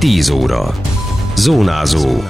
10 óra. Zónázó.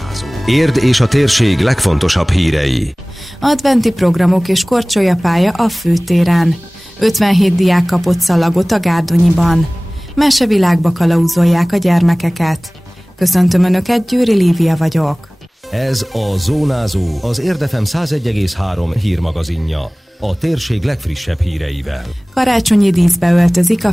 Érd és a térség legfontosabb hírei. Adventi programok és korcsolyapálya a főtéren. 57 diák kapott szalagot a Gárdonyiban. Mesevilágba kalauzolják a gyermekeket. Köszöntöm Önöket, Győri Lívia vagyok. Ez a Zónázó, az Érdefem 101,3 hírmagazinja a térség legfrissebb híreivel. Karácsonyi díszbe öltözik a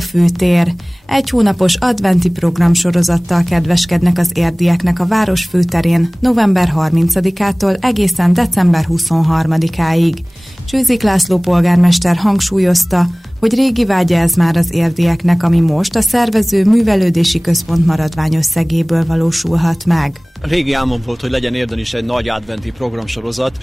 főtér. Egy hónapos adventi programsorozattal kedveskednek az érdieknek a város főterén november 30-ától egészen december 23-áig. Csőzik László polgármester hangsúlyozta, hogy régi vágya ez már az érdieknek, ami most a szervező művelődési központ maradványösszegéből valósulhat meg. Régi álmom volt, hogy legyen érden is egy nagy adventi programsorozat.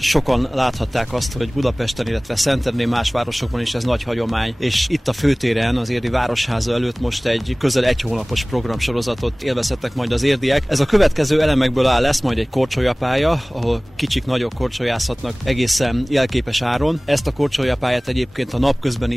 Sokan láthatták azt, hogy Budapesten, illetve Szentendrén más városokban is ez nagy hagyomány, és itt a főtéren, az érdi városháza előtt most egy közel egy hónapos programsorozatot élvezhetnek majd az érdiek. Ez a következő elemekből áll, lesz majd egy korcsolyapálya, ahol kicsik nagyok korcsolyázhatnak egészen jelképes áron. Ezt a korcsolyapályát egyébként a napközbeni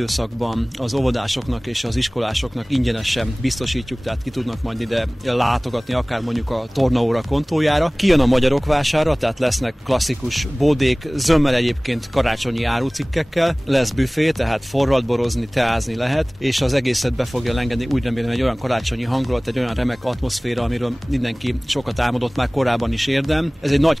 időszakban az óvodásoknak és az iskolásoknak ingyenesen biztosítjuk, tehát ki tudnak majd ide látogatni, akár mondjuk a tornaóra kontójára. Kijön a magyarok vására, tehát lesznek klasszikus bódék, zömmel egyébként karácsonyi árucikkekkel, lesz büfé, tehát forralt borozni, teázni lehet, és az egészet be fogja lengedni, úgy remélem egy olyan karácsonyi hangulat, egy olyan remek atmoszféra, amiről mindenki sokat álmodott már korábban is érdem. Ez egy nagy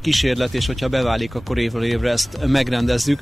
kísérlet, és hogyha beválik, akkor évről évre ezt megrendezzük.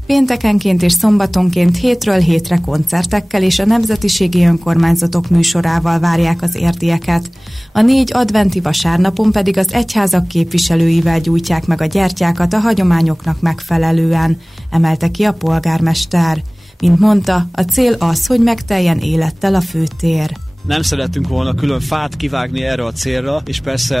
Péntekenként és szombatonként hétről hétre koncertekkel és a nemzetiségi önkormányzatok műsorával várják az érdieket. A négy adventi vasárnapon pedig az egyházak képviselőivel gyújtják meg a gyertyákat a hagyományoknak megfelelően, emelte ki a polgármester. Mint mondta, a cél az, hogy megteljen élettel a főtér nem szerettünk volna külön fát kivágni erre a célra, és persze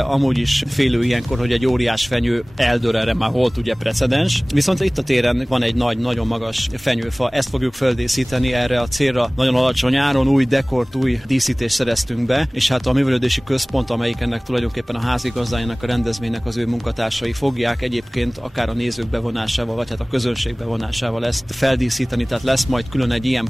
amúgy is félő ilyenkor, hogy egy óriás fenyő eldől erre már volt ugye precedens. Viszont itt a téren van egy nagy, nagyon magas fenyőfa, ezt fogjuk földészíteni erre a célra. Nagyon alacsony áron új dekort, új díszítést szereztünk be, és hát a művelődési központ, amelyik ennek tulajdonképpen a házigazdájának, a rendezvénynek az ő munkatársai fogják egyébként akár a nézők bevonásával, vagy hát a közönség bevonásával ezt feldíszíteni, tehát lesz majd külön egy ilyen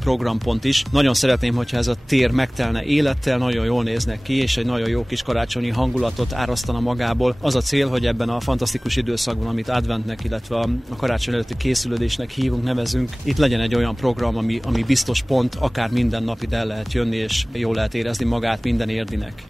programpont is. Nagyon szeretném, hogyha ez a tér megtelne élet, élettel, nagyon jól néznek ki, és egy nagyon jó kis karácsonyi hangulatot árasztana magából. Az a cél, hogy ebben a fantasztikus időszakban, amit adventnek, illetve a karácsony előtti készülődésnek hívunk, nevezünk, itt legyen egy olyan program, ami, ami biztos pont, akár minden nap ide lehet jönni, és jól lehet érezni magát minden érdinek.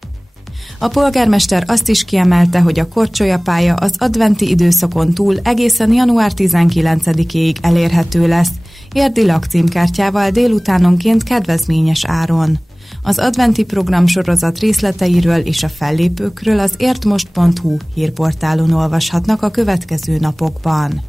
A polgármester azt is kiemelte, hogy a korcsolyapálya az adventi időszakon túl egészen január 19-ig elérhető lesz, érdi lakcímkártyával délutánonként kedvezményes áron. Az adventi program sorozat részleteiről és a fellépőkről az értmost.hu hírportálon olvashatnak a következő napokban.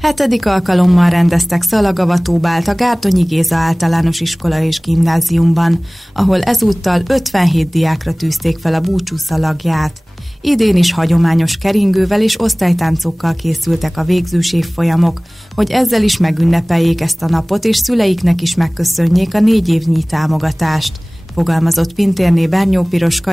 Hetedik alkalommal rendeztek szalagavatóbált a Gárdonyi Géza általános iskola és gimnáziumban, ahol ezúttal 57 diákra tűzték fel a búcsú szalagját. Idén is hagyományos keringővel és osztálytáncokkal készültek a végzős évfolyamok, hogy ezzel is megünnepeljék ezt a napot, és szüleiknek is megköszönjék a négy évnyi támogatást fogalmazott Pintérné Bernyó Piroska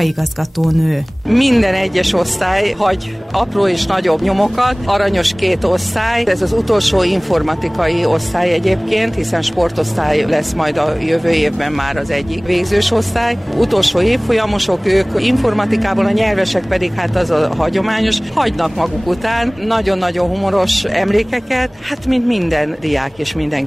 igazgatónő. Minden egyes osztály hagy apró és nagyobb nyomokat, aranyos két osztály, ez az utolsó informatikai osztály egyébként, hiszen sportosztály lesz majd a jövő évben már az egyik végzős osztály. Utolsó évfolyamosok, ők informatikában, a nyelvesek pedig hát az a hagyományos, hagynak maguk után nagyon-nagyon humoros emlékeket, hát mint minden diák és minden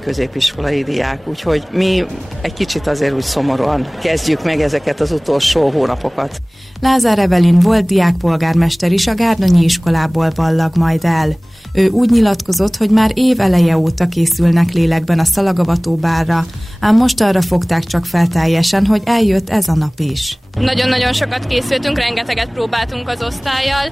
középiskolai diák, úgyhogy mi egy kicsit azért úgy szomorúan kezdjük kezdjük meg ezeket az utolsó hónapokat. Lázár Evelin volt diákpolgármester is a Gárdonyi iskolából vallag majd el. Ő úgy nyilatkozott, hogy már év eleje óta készülnek lélekben a szalagavatóbárra, ám most arra fogták csak fel teljesen, hogy eljött ez a nap is. Nagyon-nagyon sokat készültünk, rengeteget próbáltunk az osztályjal,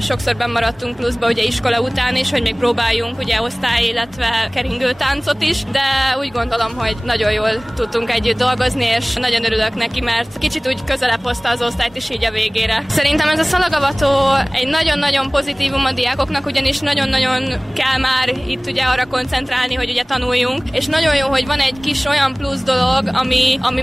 sokszor maradtunk pluszba ugye iskola után is, hogy még próbáljunk ugye osztály, illetve keringő táncot is, de úgy gondolom, hogy nagyon jól tudtunk együtt dolgozni, és nagyon örülök neki, mert kicsit úgy közelebb hozta az osztályt is így a végére. Szerintem ez a szalagavató egy nagyon-nagyon pozitívum a diákoknak, ugyanis nagyon-nagyon kell már itt ugye arra koncentrálni, hogy ugye tanuljunk, és nagyon jó, hogy van egy kis olyan plusz dolog, ami, ami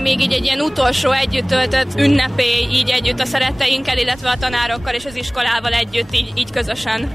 még így egy ilyen utolsó együtt töltött ünnepé így együtt a szeretteinkkel, illetve a tanárokkal és az iskolával együtt, így, így közösen.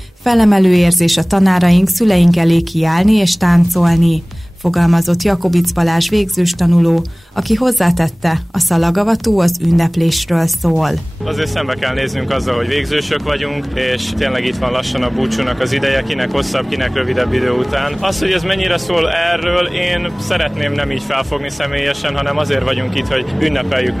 Felemelő érzés a tanáraink szüleink elé kiállni és táncolni. Fogalmazott Jakobic Balázs végzős tanuló, aki hozzátette, a szalagavató az ünneplésről szól. Azért szembe kell néznünk azzal, hogy végzősök vagyunk, és tényleg itt van lassan a búcsúnak az ideje, kinek hosszabb, kinek rövidebb idő után. Az, hogy ez mennyire szól erről, én szeretném nem így felfogni személyesen, hanem azért vagyunk itt, hogy ünnepeljük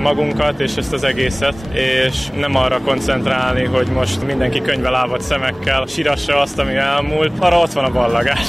magunkat és ezt az egészet, és nem arra koncentrálni, hogy most mindenki könyve lávad szemekkel sírassa azt, ami elmúlt. Arra ott van a ballagás.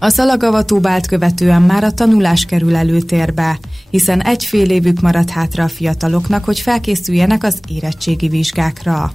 A szalagavatóbált követően már a tanulás kerül előtérbe, hiszen egy fél évük marad hátra a fiataloknak, hogy felkészüljenek az érettségi vizsgákra.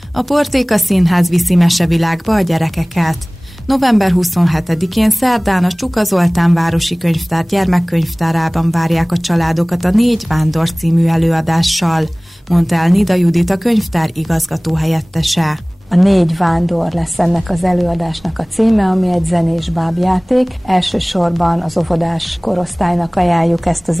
A Portéka Színház viszi mesevilágba a gyerekeket. November 27-én szerdán a Csuka Zoltán Városi Könyvtár gyermekkönyvtárában várják a családokat a Négy Vándor című előadással, mondta el Nida Judit a könyvtár igazgató helyettese. A négy vándor lesz ennek az előadásnak a címe, ami egy zenés bábjáték. Elsősorban az óvodás korosztálynak ajánljuk ezt az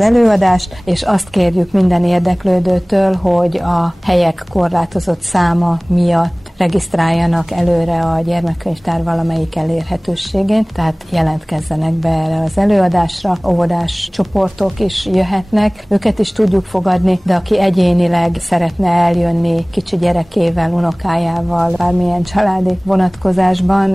előadást, és azt kérjük minden érdeklődőtől, hogy a helyek korlátozott száma miatt regisztráljanak előre a gyermekkönyvtár valamelyik elérhetőségén, tehát jelentkezzenek be erre az előadásra. Óvodás csoportok is jöhetnek, őket is tudjuk fogadni, de aki egyénileg szeretne eljönni kicsi gyerekével, unokájával, bármilyen családi vonatkozásban,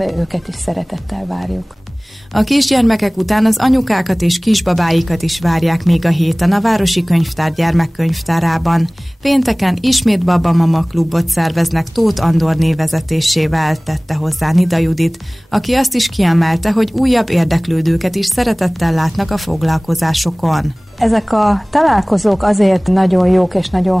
őket is szeretettel várjuk. A kisgyermekek után az anyukákat és kisbabáikat is várják még a héten a Városi Könyvtár gyermekkönyvtárában. Pénteken ismét Baba Mama klubot szerveznek Tóth Andor névezetésével, tette hozzá Nida Judit, aki azt is kiemelte, hogy újabb érdeklődőket is szeretettel látnak a foglalkozásokon. Ezek a találkozók azért nagyon jók és nagyon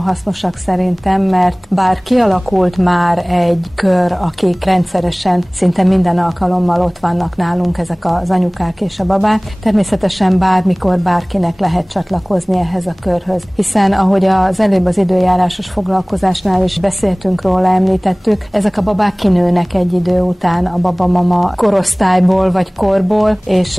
hasznosak szerintem, mert bár kialakult már egy kör, akik rendszeresen szinte minden alkalommal ott vannak nálunk, ezek az anyukák és a babák, természetesen bármikor bárkinek lehet csatlakozni ehhez a körhöz. Hiszen ahogy az előbb az időjárásos foglalkozásnál is beszéltünk róla, említettük, ezek a babák kinőnek egy idő után a babamama korosztályból vagy korból, és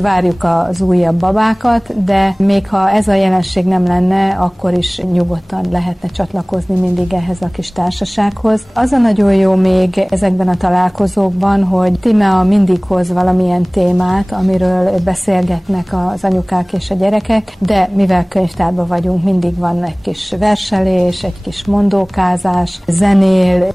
várjuk az újabb babákat, de még ha ez a jelenség nem lenne, akkor is nyugodtan lehetne csatlakozni mindig ehhez a kis társasághoz. Az a nagyon jó még ezekben a találkozókban, hogy Timea mindig hoz valamilyen témát, amiről beszélgetnek az anyukák és a gyerekek, de mivel könyvtárban vagyunk, mindig van egy kis verselés, egy kis mondókázás, zenél,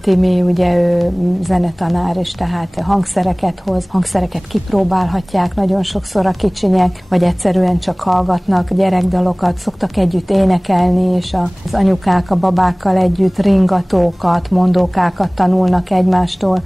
Timi ugye ő zenetanár, és tehát hangszereket hoz, hangszereket kipróbálhatják nagyon sokszor a kicsinyek, vagy egyszerűen csak hallgatnak gyerekdalok dalokat, szoktak együtt énekelni, és az anyukák a babákkal együtt ringatókat, mondókákat tanulnak egymástól.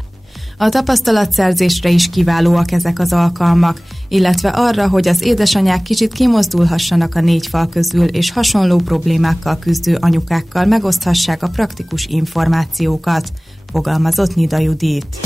A tapasztalatszerzésre is kiválóak ezek az alkalmak, illetve arra, hogy az édesanyák kicsit kimozdulhassanak a négy fal közül, és hasonló problémákkal küzdő anyukákkal megoszthassák a praktikus információkat, fogalmazott Nida Judit.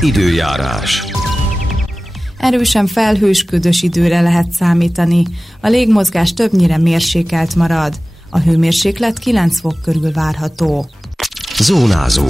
Időjárás. Erősen felhős, ködös időre lehet számítani. A légmozgás többnyire mérsékelt marad. A hőmérséklet 9 fok körül várható. Zónázó.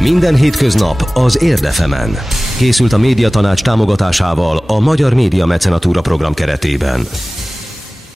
Minden hétköznap az Érdefemen. Készült a médiatanács támogatásával a Magyar Média Mecenatúra program keretében.